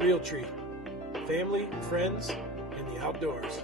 Realtree. Family, friends, and the outdoors.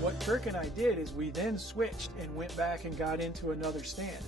What Kirk and I did is we then switched and went back and got into another stand.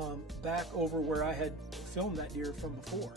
Um, back over where I had filmed that deer from before.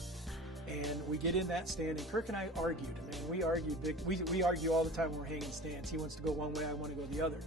And we get in that stand, and Kirk and I argued. Man, we argued big. We, we argue all the time when we're hanging stands. He wants to go one way, I want to go the other.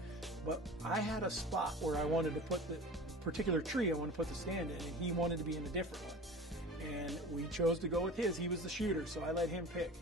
But I had a spot where I wanted to put the particular tree I want to put the stand in, and he wanted to be in a different one. And we chose to go with his. He was the shooter, so I let him pick.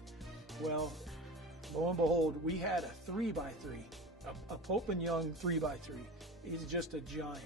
Well, lo and behold, we had a three by three, a, a Pope and Young three by three. He's just a giant.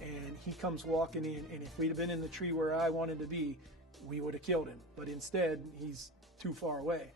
And he comes walking in, and if we'd have been in the tree where I wanted to be, we would have killed him. But instead, he's too far away.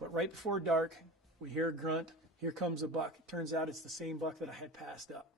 But right before dark, we hear a grunt. Here comes a buck. Turns out it's the same buck that I had passed up.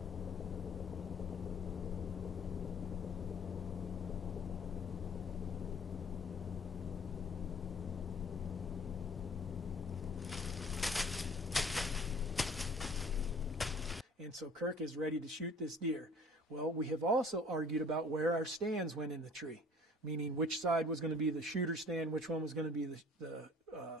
And so Kirk is ready to shoot this deer. Well, we have also argued about where our stands went in the tree, meaning which side was going to be the shooter stand, which one was going to be the, the uh,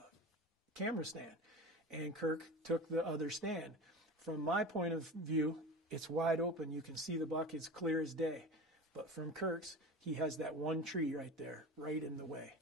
camera stand. And Kirk took the other stand. From my point of view, it's wide open. You can see the buck is clear as day. But from Kirk's, he has that one tree right there, right in the way.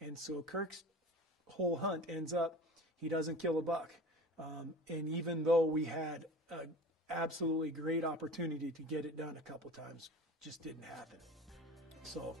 And so Kirk's whole hunt ends up, he doesn't kill a buck. Um, and even though we had a absolutely great opportunity to get it done a couple times. Just didn't happen. So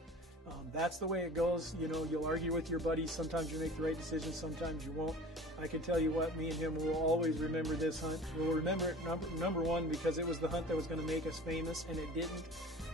um, that's the way it goes. You know, you'll argue with your buddies. Sometimes you make the right decision, sometimes you won't. I can tell you what, me and him will always remember this hunt. We'll remember it number, number one because it was the hunt that was going to make us famous, and it didn't.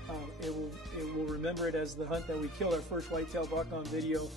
Um, it will it will remember it as the hunt that we killed our first whitetail buck on video,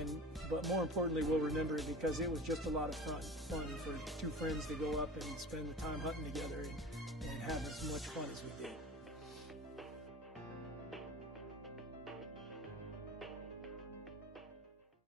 and but more importantly, we'll remember it because it was just a lot of fun. Fun for two friends to go up and spend the time hunting together and, and have as much fun as we did.